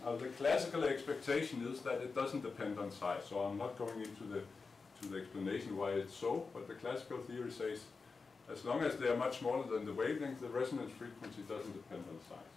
The classical expectation is that it doesn't depend on size, so I'm not going into the, to the explanation why it's so, but the classical theory says as long as they are much smaller than the wavelength, the resonance frequency doesn't depend on size.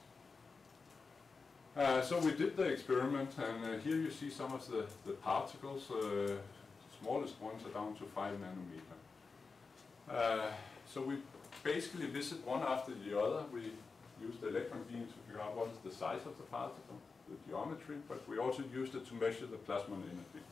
Uh, so we did the experiment, and uh, here you see some of the, the particles. Uh, smallest ones are down to 5 nanometer. Uh, so we basically visit one after the other. We use the electron beam to figure out what is the size of the particle, the geometry, but we also used it to measure the plasmon energy.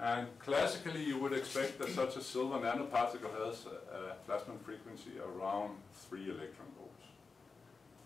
And classically, you would expect that such a silver nanoparticle has a, a plasmon frequency around 3 electron volts.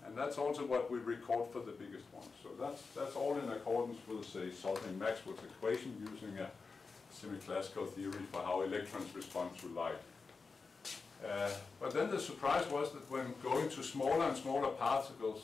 And that's also what we record for the biggest ones. So that's, that's all in accordance with, say, solving Maxwell's equation using a semi-classical theory for how electrons respond to light. Uh, but then the surprise was that when going to smaller and smaller particles,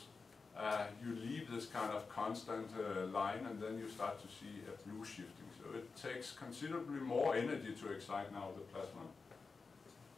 uh, you leave this kind of constant uh, line and then you start to see a blue shifting. So it takes considerably more energy to excite now the plasma.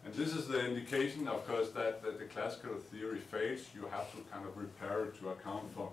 And this is the indication, of course, that, that the classical theory fails. You have to kind of repair it to account for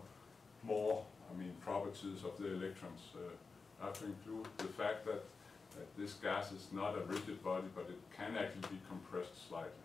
more, I mean, properties of the electrons. Uh, I have to include the fact that, that this gas is not a rigid body, but it can actually be compressed slightly.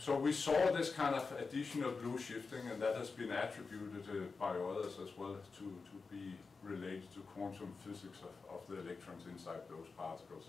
So we saw this kind of additional blue shifting, and that has been attributed uh, by others as well to, to be related to quantum physics of, of the electrons inside those particles.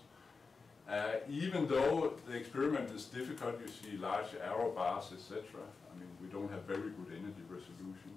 Uh, even though the experiment is difficult, you see large arrow bars, etc. I mean, we don't have very good energy resolution.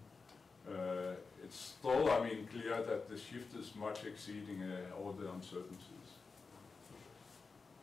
Uh, it's still, I mean, clear that the shift is much exceeding uh, all the uncertainties.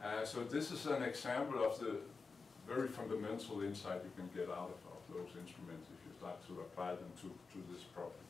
Uh, so this is an example of the very fundamental insight you can get out of, of those instruments if you start to apply them to, to this problem.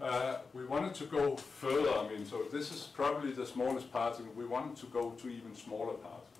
Uh, we wanted to go further, I mean, so this is probably the smallest particle. We wanted to go to even smaller particles.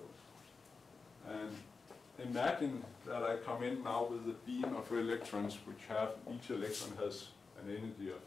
And imagine that I come in now with a beam of electrons which have, each electron has an energy of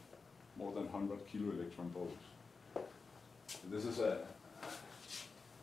more than 100 kilo electron volts. This is a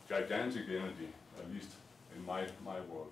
gigantic energy, at least in my, my world.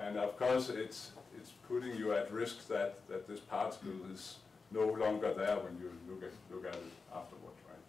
And of course, it's, it's putting you at risk that, that this particle is no longer there when you look at, look at it afterwards, right?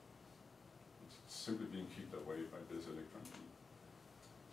It's simply being kicked away by this electron beam.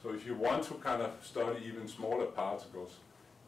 So if you want to kind of study even smaller particles,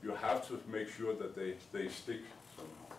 you have to make sure that they, they stick somehow.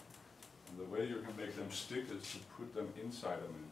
And the way you can make them stick is to put them inside a membrane.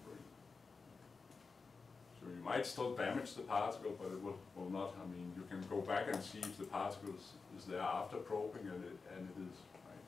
So you might still damage the particle, but it will, will not. I mean, you can go back and see if the particle is, there after probing, and it, and it is. Right?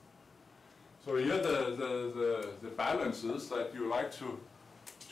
So here the, the, the, the balance is that you like to,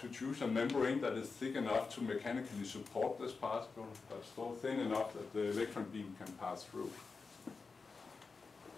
to choose a membrane that is thick enough to mechanically support this particle, but still thin enough that the electron beam can pass through.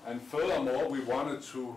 And furthermore, we wanted to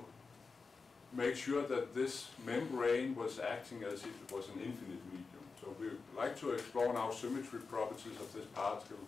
make sure that this membrane was acting as if it was an infinite medium. We like to explore now symmetry properties of this particle.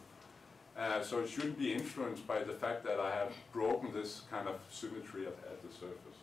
Uh, so it shouldn't be influenced by the fact that I have broken this kind of symmetry at, at the surface.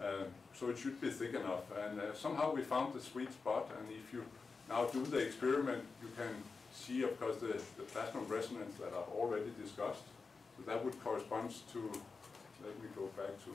Uh, so it should be thick enough. And uh, somehow we found the sweet spot. And if you now do the experiment, you can see, of course, the, the plasma resonance that I've already discussed. So that would correspond to, let me go back to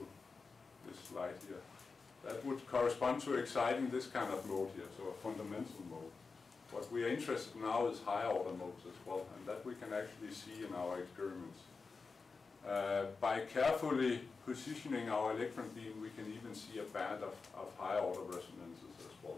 this slide here. That would correspond to exciting this kind of mode here, so a fundamental mode. What we are interested in now is higher order modes as well, and that we can actually see in our experiments. Uh, by carefully positioning our electron beam, we can even see a band of, of higher order resonances as well.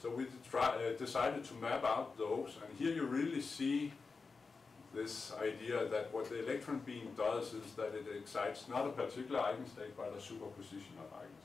So we try, uh, decided to map out those, and here you really see this idea that what the electron beam does is that it excites not a particular eigenstate, but a superposition of eigenstates.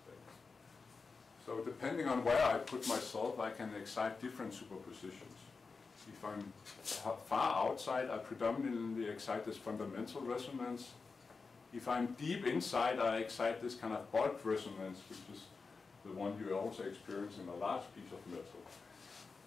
So depending on where I put myself, I can excite different superpositions. If I'm far outside, I predominantly excite this fundamental resonance. If I'm deep inside, I excite this kind of bulk resonance, which is the one you also experience in a large piece of metal.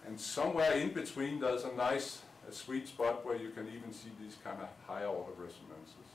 And somewhere in between, there's a nice a sweet spot where you can even see these kind of higher order resonances.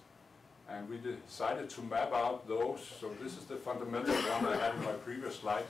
And we decided to map out those. So this is the fundamental one I had in my previous slide.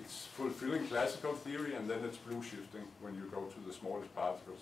It's fulfilling classical theory, and then it's blue shifting when you go to the smallest particles.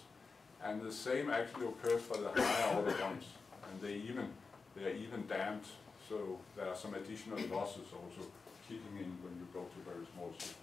And the same actually occurs for the higher order ones, and they even they are even damped. So there are some additional losses also kicking in when you go to very small systems.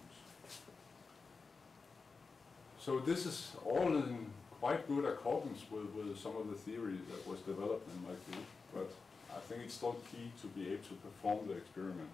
So this is all in quite good accordance with, with some of the theory that was developed in my field, but I think it's still key to be able to perform the experiment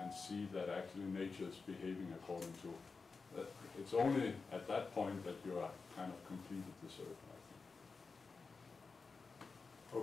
and see that actually nature is behaving according to. That it's only at that point that you are kind of completed the circle, I think.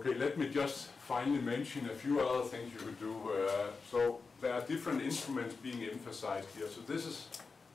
Okay, let me just finally mention a few other things you could do. Uh, so there are different instruments being emphasized here. So this is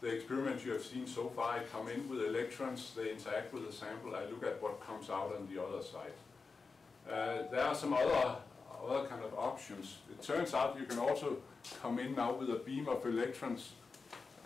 the experiment you have seen so far. I come in with electrons, they interact with the sample, I look at what comes out on the other side. Uh, there are some other, other kind of options. It turns out you can also come in now with a beam of electrons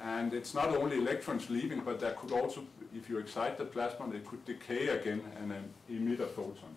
and it's not only electrons leaving, but there could also, if you excite the plasma, it could decay again and then emit a photon.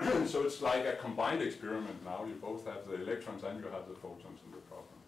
so it's like a combined experiment now. You both have the electrons and you have the photons in the problem.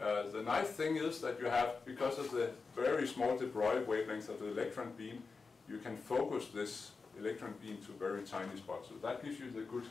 Uh, the nice thing is that you have, because of the very small de Broglie wavelength of the electron beam, you can focus this electron beam to very tiny spots. So that gives you the good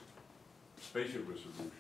spatial resolution.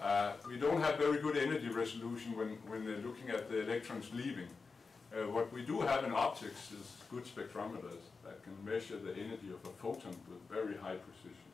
Uh, we don't have very good energy resolution when, when they're looking at the electrons leaving. Uh, what we do have in optics is good spectrometers that can measure the energy of a photon with very high precision.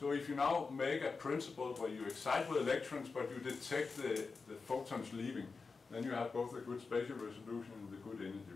So if you now make a principle where you excite with electrons but you detect the, the photons leaving, then you have both a good spatial resolution and the good energy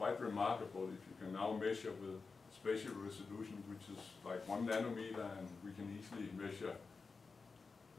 quite remarkable if you can now measure with spatial resolution which is like one nanometer and we can easily measure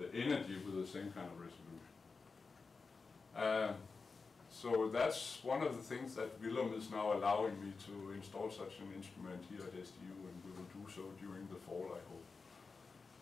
the energy with the same kind of resolution. Uh, so that's one of the things that Villum is now allowing me to install such an instrument here at SDU and we will do so during the fall, I hope.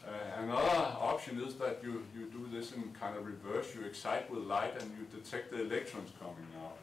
Uh, another option is that you, you do this in kind of reverse. You excite with light and you detect the electrons coming out.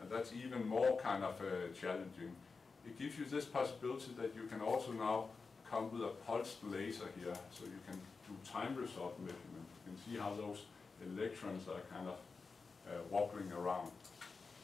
And that's even more kind of uh, challenging. It gives you this possibility that you can also now come with a pulsed laser here, so you can do time result measurement. You can see how those electrons are kind of uh, wobbling around.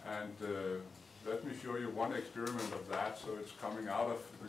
And uh, let me show you one experiment of that. So it's coming out of the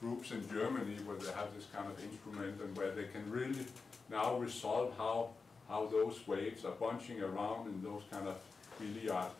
groups in Germany where they have this kind of instrument and where they can really now resolve how, how those waves are bunching around in those kind of billiard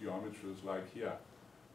geometries like here.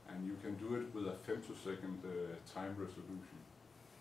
And you can do it with a femtosecond uh, time resolution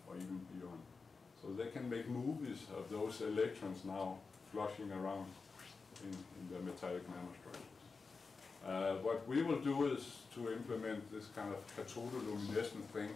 or even beyond. So they can make movies of those electrons now flushing around in, in the metallic nanostructures. Uh, what we will do is to implement this kind of cathodoluminescent thing,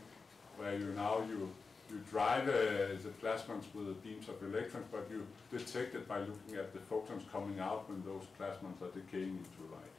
where you now you you drive uh, the plasmons with the beams of electrons, but you detect it by looking at the photons coming out when those plasmons are decaying into light.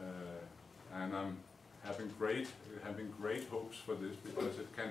Uh, and I'm having great having great hopes for this because it can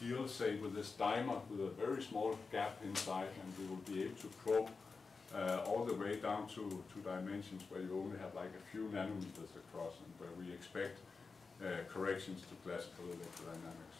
deal, say, with this dimer with a very small gap inside, and we will be able to probe uh, all the way down to, to dimensions where you only have like a few nanometers across, and where we expect uh, corrections to classical electrodynamics.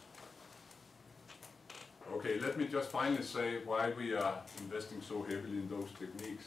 Okay, let me just finally say why we are investing so heavily in those techniques.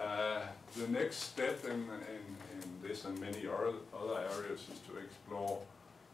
Uh, the next step in, in, in, this and many other, areas is to explore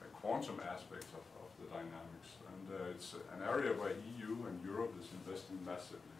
the quantum aspects of, of the dynamics and uh, it's an area where EU and Europe is investing massively.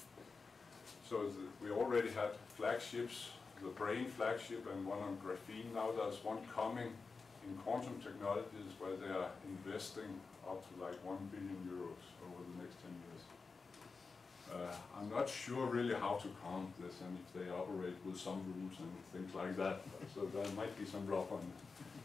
So the, we already had flagships, the BRAIN flagship and one on graphene. Now there's one coming in quantum technologies where they are investing up to like 1 billion euros over the next 10 years. Uh, I'm not sure really how to count this and if they operate with some rules and things like that. So there might be some rub on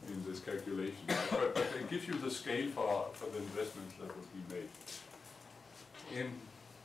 in this calculation. But, but it gives you the scale for, for the investments that will be made. In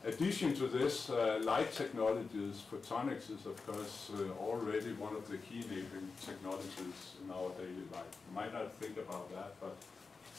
addition to this, uh, light technologies, photonics is of course uh, already one of the key enabling technologies in our daily life. You might not think about that, but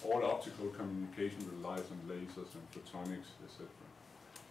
all optical communication relies on lasers and photonics, etc.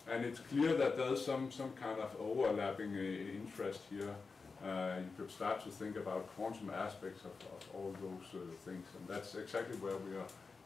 And it's clear that there's some, some kind of overlapping uh, interest here. Uh, you could start to think about quantum aspects of, of all those uh, things, and that's exactly where we are,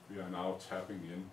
we are now tapping in.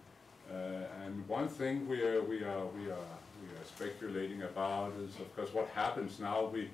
Uh, and one thing we are, we, are, we, are, we are speculating about is, of course, what happens now. We,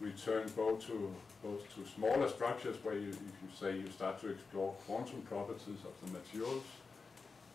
we turn both to, both to smaller structures where you, if you say you start to explore quantum properties of the materials,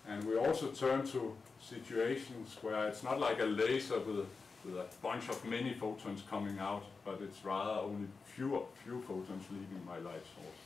and we also turn to situations where it's not like a laser with, with a bunch of many photons coming out, but it's rather only few, few photons leaving my light source.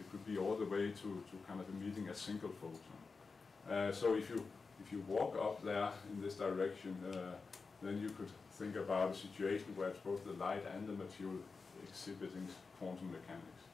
It could be all the way to, to kind of emitting a single photon. Uh, so if you, if you walk up there in this direction, uh, then you could think about a situation where it's both the light and the material exhibiting quantum mechanics.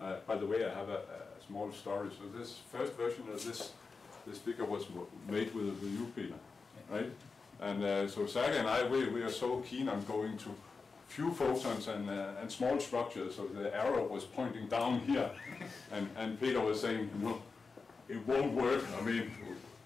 Uh, by the way, I have a, a small story. So this first version of this this figure was made with, you, Peter, right? And uh, so Saga and I, we, we are so keen on going to few photons and, uh, and small structures. So the arrow was pointing down here, and, and Peter was saying, no, it won't work. I mean,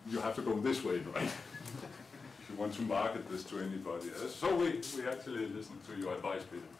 you have to go this way, right? if you want to market this to anybody. Uh, so we, we actually listened to your advice, Peter.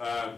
Um,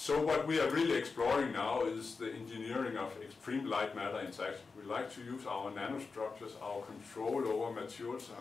so what we are really exploring now is the engineering of extreme light matter interaction. We like to use our nanostructures, our control over materials, uh,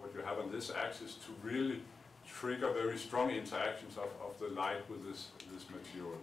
what you have on this axis, to really trigger very strong interactions of, of the light with this, this material.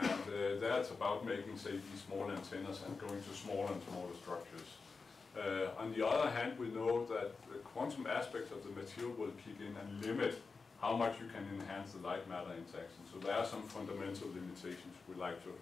And uh, that's about making, say, these small antennas and going to smaller and smaller structures. Uh, on the other hand, we know that the quantum aspects of the material will kick in and limit how much you can enhance the light matter interaction. So there are some fundamental limitations we like to,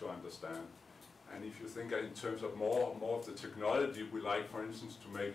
to understand. And if you think in terms of more, more of the technology, we like, for instance, to make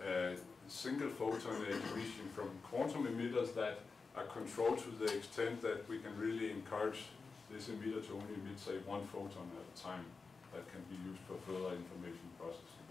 uh, single photon emission from quantum emitters that are controlled to the extent that we can really encourage this emitter to only emit, say, one photon at a time that can be used for further information processing.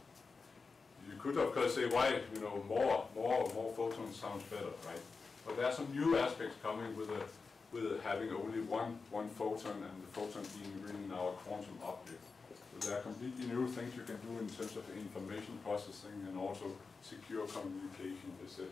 You could, of course, say, why, you know, more, more, more photons sounds better, right? But there are some new aspects coming with, a, with having only one, one photon and the photon being really now a quantum object. So there are completely new things you can do in terms of information processing and also secure communication, etc.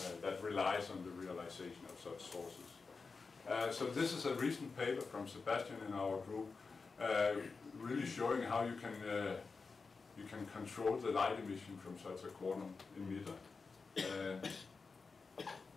Uh, that relies on the realization of such sources. Uh, so this is a recent paper from Sebastian in our group, uh, really showing how you can uh, you can control the light emission from such a quantum emitter.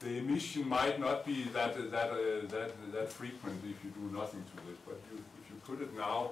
Uh, the emission might not be that, that, uh, that, that frequent if you do nothing to this, but you, if you put it now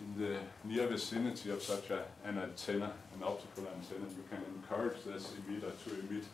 in the near vicinity of such a, an antenna, an optical antenna, you can encourage this emitter to emit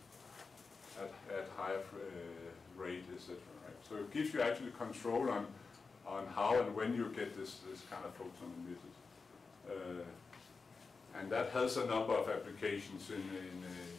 at, at higher uh, rate, etc. Right? So it gives you actually control on, on how and when you get this, this kind of photon emitted. Uh, and that has a number of applications in, in, in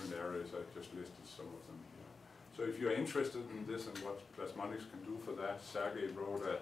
different areas. I just listed some of them here. So if you're interested in this and what plasmonics can do for that, Sergey wrote a,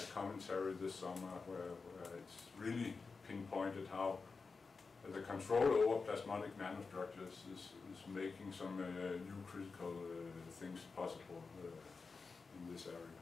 a commentary this summer where, where it's really pinpointed how the control over plasmonic nanostructures is, is making some uh, new critical uh, things possible uh, in this area.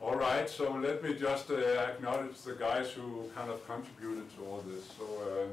All right, so let me just uh, acknowledge the guys who kind of contributed to all this. So um,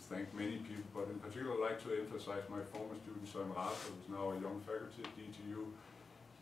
Thank many people, but in particular I'd like to emphasize my former student Søren Raza, who is now a young faculty at DTU.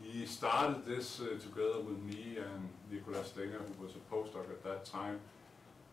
He started this uh, together with me and Nicolas Stenger, who was a postdoc at that time.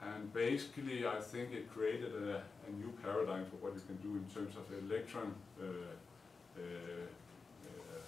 And basically, I think it created a, a new paradigm for what you can do in terms of electron uh, uh, uh,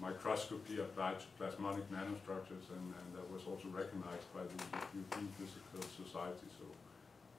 microscopy applied to plasmonic nanostructures, and, and that was also recognized by the European Physical Society. So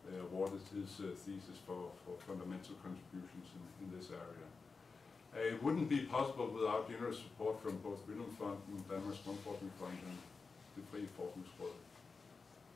they awarded his uh, thesis for, for fundamental contributions in, in this area. Uh, it wouldn't be possible without generous support from both Villum Fund and Danmarks Grundforskning Fund and the frie forskningsråd.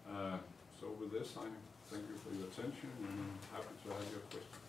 Uh, so with this, I thank you for your attention and I'm happy to have your questions.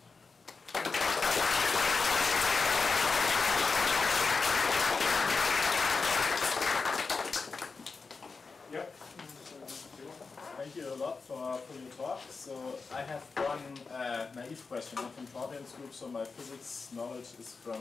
Thank you a lot for, for your talk. So I have one uh, naive question. I'm from Torbian's group, so my physics knowledge is from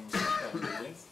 buildings.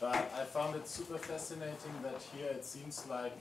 But I found it super fascinating that here it seems like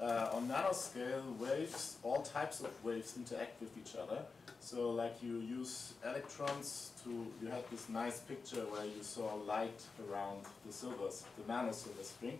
uh, on nanoscale waves, all types of waves interact with each other. So like you use electrons to, you had this nice picture where you saw light around the silvers, the nanosilver string.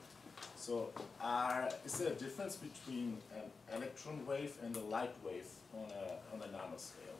So are, is there a difference between an electron wave and a light wave on a, on a nanoscale?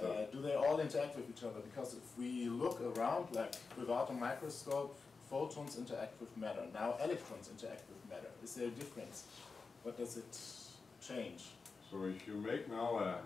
Uh, do they all interact with each other? Because if we look around, like without a microscope, photons interact with matter. Now electrons interact with matter. Is there a difference? What does it change? So if you make now a,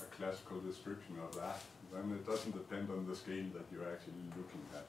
a classical description of that, then it doesn't depend on the scale that you're actually looking at.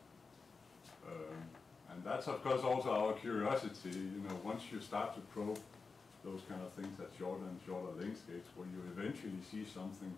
Um, and that's of course also our curiosity, you know, once you start to probe those kind of things at shorter and shorter length scales, where you eventually see something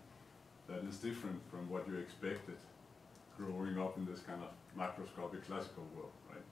that is different from what you expected growing up in this kind of macroscopic classical world, right?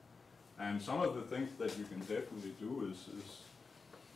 And some of the things that you can definitely do is, is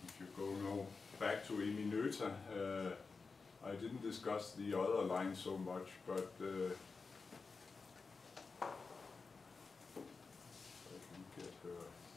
if you go now back to Emmy Noether, uh, I didn't discuss the other line so much, but uh, I can get her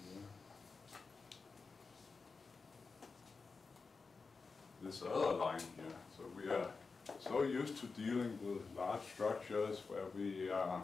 here. This other line here, so we are so used to dealing with large structures where we are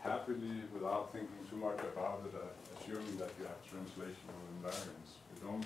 happily, without thinking too much about it, uh, assuming that you have translational invariance. We don't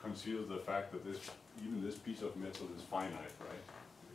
conceal the fact that this, even this piece of metal is finite, right?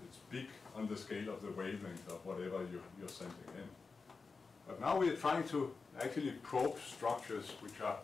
It's big on the scale of the wavelength of whatever you, you're sending in. But now we are trying to actually probe structures which are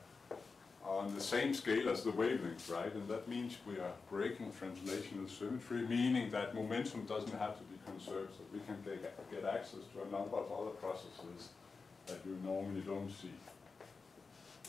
on the same scale as the wavelength, right? And that means we are breaking translational symmetry, meaning that momentum doesn't have to be conserved, so we can get, get access to a number of other processes that you normally don't see.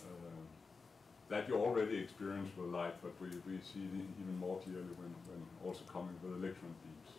Um, that you already experience with light, but we, we see even more clearly when, when also coming with electron beams.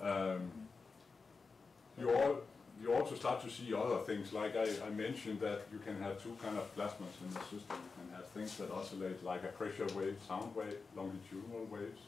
Um, you all, you also start to see other things, like I, I mentioned that you can have two kind of plasmas in the system. You can have things that oscillate like a pressure wave, sound wave, longitudinal waves.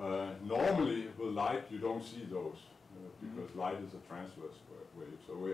Uh, normally with light you don't see those uh, because light is a transverse wave. So we,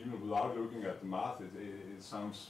even without looking at the math, it, it, it sounds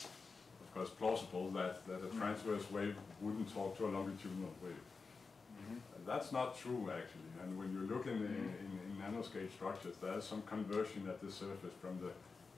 of course plausible that, that a Mhm. transverse wave wouldn't talk to a longitudinal wave. Uh, That's not true actually, and when you look in, the, in, in nanoscale structures, there's some conversion at the surface from the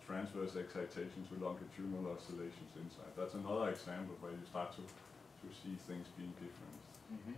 transverse excitation to longitudinal oscillations inside. That's another example where you start to, to see things being different. Mhm.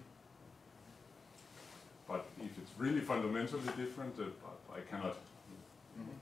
But if it's really fundamentally different, uh, I I cannot. Mhm.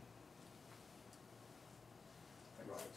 Right.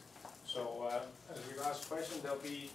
So, uh, as regards question, there'll be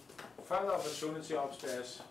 further opportunity upstairs,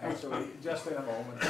actually, just in a moment.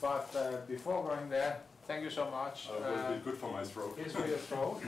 But uh, before going there, Thank you so much. Uh, be good for my stroke. Here's for your stroke,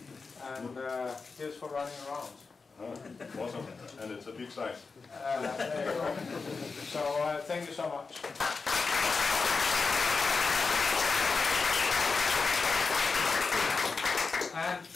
and uh, here's for running around. Ah, awesome, and it's a big size. Uh, so uh, thank you so much. And, uh,